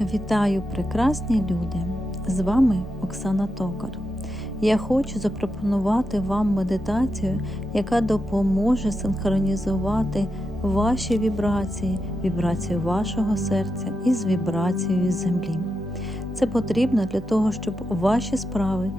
Вітаю, прекрасні люди! З вами Оксана Токар. Я хочу запропонувати вам медитацію, яка допоможе синхронізувати ваші вібрації, вібрацію вашого серця із вібрацією землі. Це потрібно для того, щоб ваші справи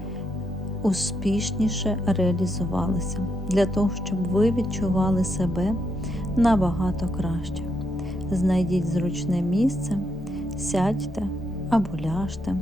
успішніше реалізувалися, для того, щоб ви відчували себе набагато краще. Знайдіть зручне місце сядьте або ляжте.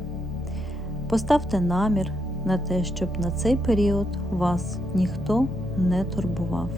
Поставте намір на те, щоб на цей період вас ніхто не турбував.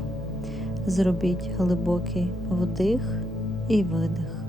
Зробіть глибокий вдих і видих.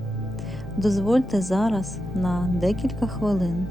Дозвольте зараз на декілька хвилин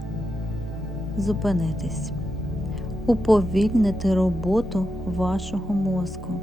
зупинитись, уповільнити роботу вашого мозку,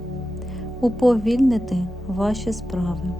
уповільнити ваші справи,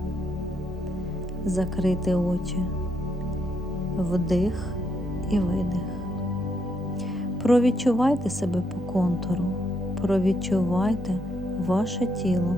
закрити очі вдих і видих. Провідчувайте себе по контуру, провідчувайте ваше тіло,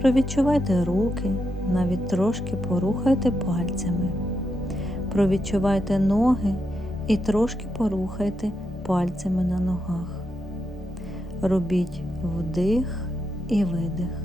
провідчувайте руки, навіть трошки порухайте пальцями, провідчувайте ноги і трошки порухайте пальцями на ногах. Робіть вдих і видих.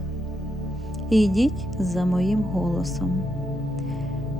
І йдіть за моїм голосом.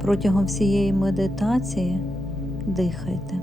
Протягом всієї медитації дихайте.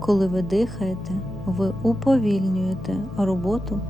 Коли ви дихаєте, ви уповільнюєте роботу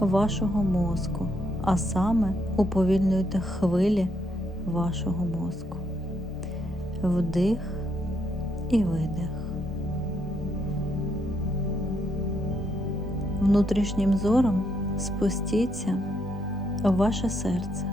вашого мозку, а саме уповільнюєте хвилі вашого мозку. Вдих і видих. Внутрішнім зором спустіться ваше серце.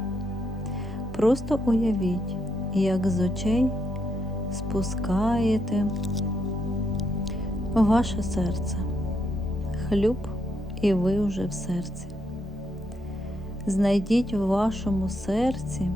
Просто уявіть як з очей спускаєте ваше серце, хлюб, і ви вже в серці. Знайдіть в вашому серці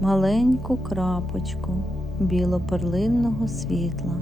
маленьку крапочку білоперлинного світла,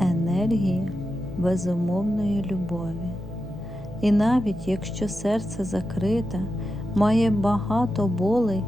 енергії безумовної любові. І навіть якщо серце закрите, має багато болей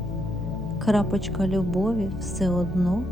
крапочка любові все одно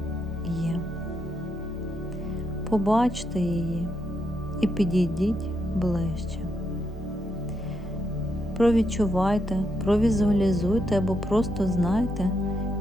є. Побачте її і підійдіть ближче. Провідчувайте, провізуалізуйте або просто знайте,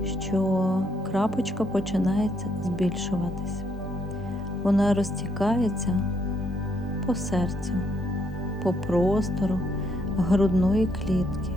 що крапочка починається збільшуватись. Вона розтікається по серцю, по простору грудної клітки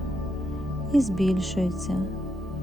і збільшується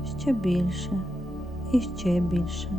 ще більше, і ще більше,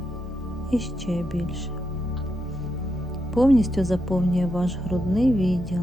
і ще більше. Повністю заповнює ваш грудний відділ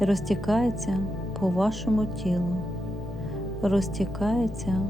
і розтікається по вашому тілу, розтікається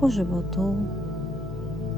по животу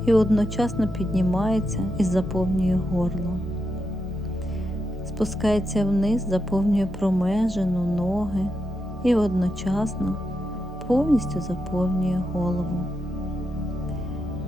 і одночасно піднімається і заповнює горло. Спускається вниз, заповнює промежину, ноги і одночасно повністю заповнює голову.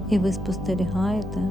І ви спостерігаєте,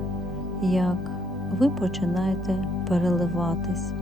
як ви починаєте переливатись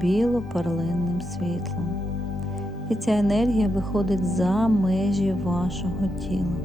біло-перлинним світлом. І ця енергія виходить за межі вашого тіла.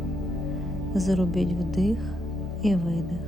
Зробіть вдих і видих.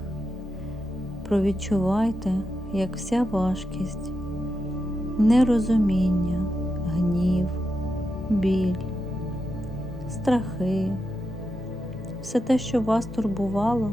Провідчувайте, як вся важкість, нерозуміння, гнів, біль страхи, все те, що вас турбувало,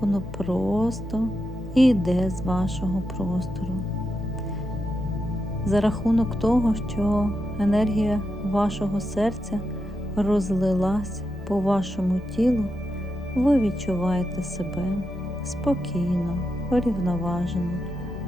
воно просто йде з вашого простору. За рахунок того, що енергія вашого серця розлилась по вашому тілу, ви відчуваєте себе спокійно, урівноважено,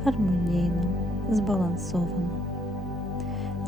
гармонійно, збалансовано.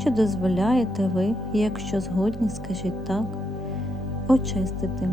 Чи дозволяєте ви, якщо згодні, скажіть так, очистити,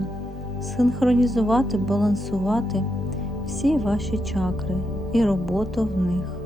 синхронізувати, балансувати всі ваші чакри і роботу в них?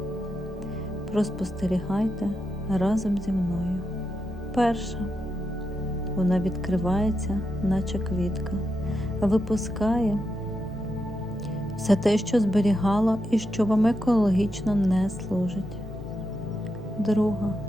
Проспостерігайте разом зі мною. Перша, вона відкривається, наче квітка, випускає все те, що зберігало і що вам екологічно не служить. Друга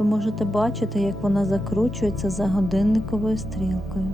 ви можете бачити, як вона закручується за годинниковою стрілкою.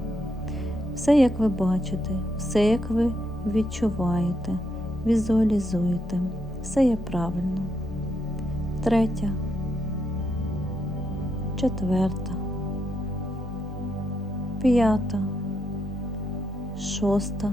Все, як ви бачите, все, як ви відчуваєте, візуалізуєте. Все є правильно. Третя, четверта, п'ята, шоста,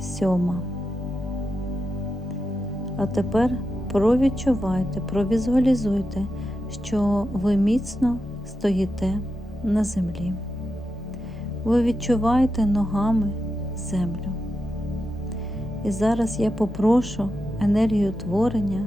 сьома. А тепер провідчувайте, провізуалізуйте, що ви міцно стоїте на землі. Ви відчуваєте ногами землю. І зараз я попрошу енергію творення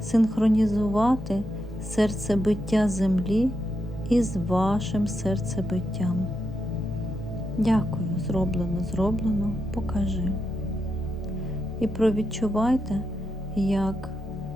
синхронізувати серцебиття землі із вашим серцебиттям. Дякую, зроблено, зроблено, покажи. І провідчувайте, як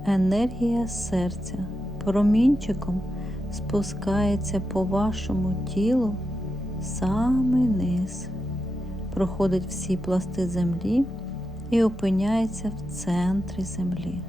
енергія серця промінчиком спускається по вашому тілу саме низ, проходить всі пласти землі і опиняється в центрі землі.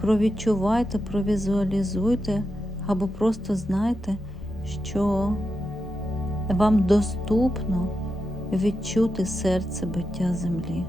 Провідчувайте, провізуалізуйте або просто знайте, що вам доступно відчути серце биття землі.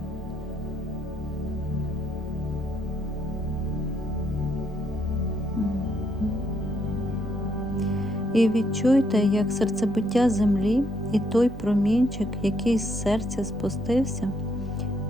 І відчуйте, як серцебиття землі і той промінчик, який з серця спустився,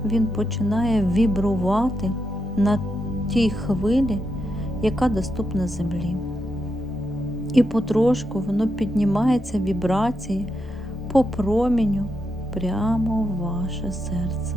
він починає вібрувати на тій хвилі, яка доступна землі. І потрошку воно піднімається вібрації по проміню прямо в ваше серце.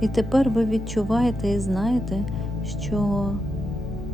І тепер ви відчуваєте і знаєте, що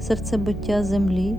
серцебиття землі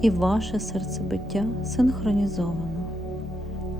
і ваше серцебиття синхронізовано.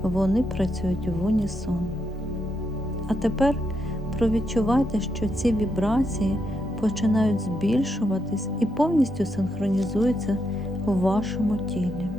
Вони працюють в унісон. А тепер провідчувайте, що ці вібрації починають збільшуватись і повністю синхронізуються в вашому тілі.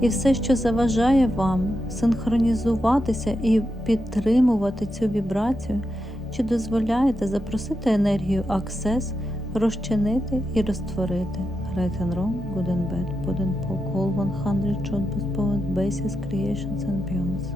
І все, що заважає вам синхронізуватися і підтримувати цю вібрацію, чи дозволяєте запросити енергію Аксес, розчинити і розтворити. Put and poke, all 100 shot poet, basis, creations and beyonds.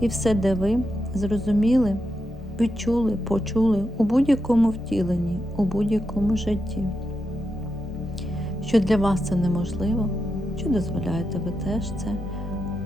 І все, де ви зрозуміли, відчули, почули у будь-якому втіленні, у будь-якому житті. Що для вас це неможливо, чи дозволяєте ви теж це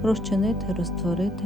розчинити, розтворити.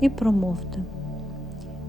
І промовте.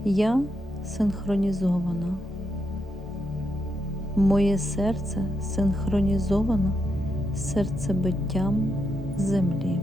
Я синхронізована. Моє серце синхронізовано з серцебиттям землі.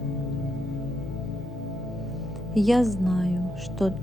Я знаю,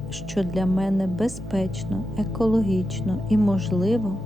що, для мене безпечно, екологічно і можливо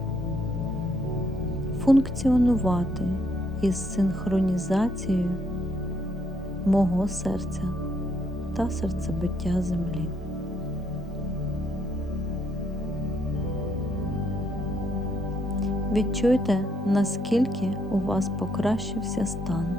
функціонувати із синхронізацією мого серця та серцебиття землі. Відчуйте, наскільки у вас покращився стан,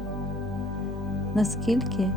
наскільки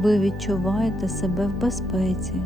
ви відчуваєте себе в безпеці,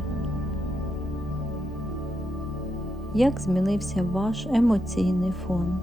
як змінився ваш емоційний фон.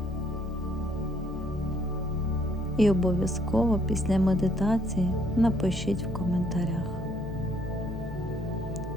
І обов'язково після медитації напишіть в коментарях.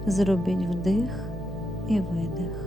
Зробіть вдих і видих.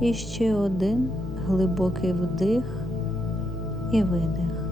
І ще один глибокий вдих і видих.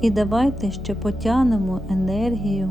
І давайте ще потягнемо енергію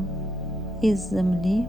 із землі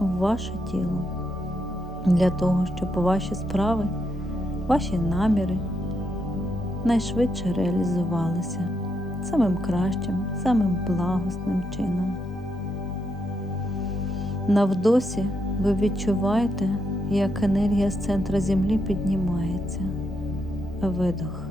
в ваше тіло для того, щоб ваші справи, ваші наміри найшвидше реалізувалися самим кращим, самим благосним чином. Навдосі ви відчуваєте як енергія з центра землі піднімається. Видох.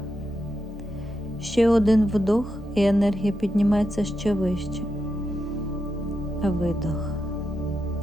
Ще один вдох, і енергія піднімається ще вище. Видох.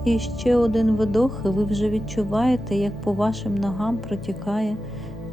І ще один видох, і ви вже відчуваєте, як по вашим ногам протікає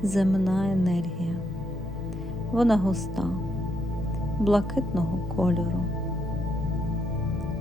земна енергія. Вона густа, блакитного кольору.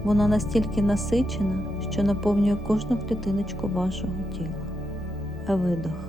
Вона настільки насичена, що наповнює кожну клітиночку вашого тіла. Видох.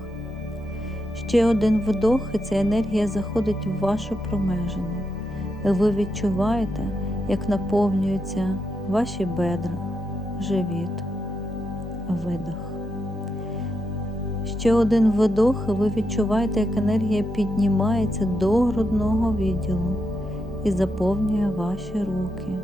Ще один вдох, і ця енергія заходить в вашу промежину. Ви відчуваєте, як наповнюються ваші бедра, живіт, видох. Ще один видох, і ви відчуваєте, як енергія піднімається до грудного відділу і заповнює ваші руки.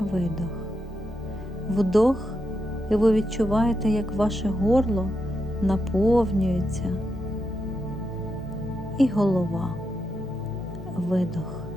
Видох. Вдох, і ви відчуваєте, як ваше горло наповнюється. І голова. Видох.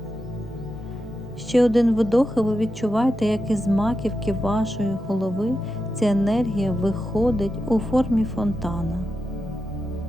Ще один вдох, і ви відчуваєте, як із маківки вашої голови ця енергія виходить у формі фонтана.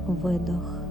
Видох.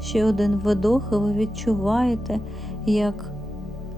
Ще один видох, і ви відчуваєте, як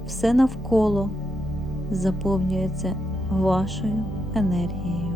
все навколо заповнюється вашою енергією.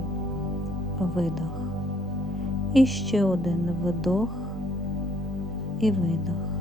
Видох. І ще один вдох і видох.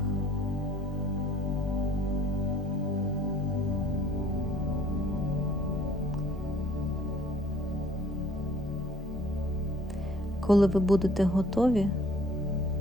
Коли ви будете готові,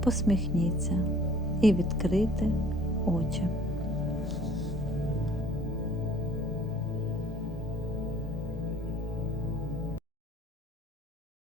посміхніться і відкрийте очі.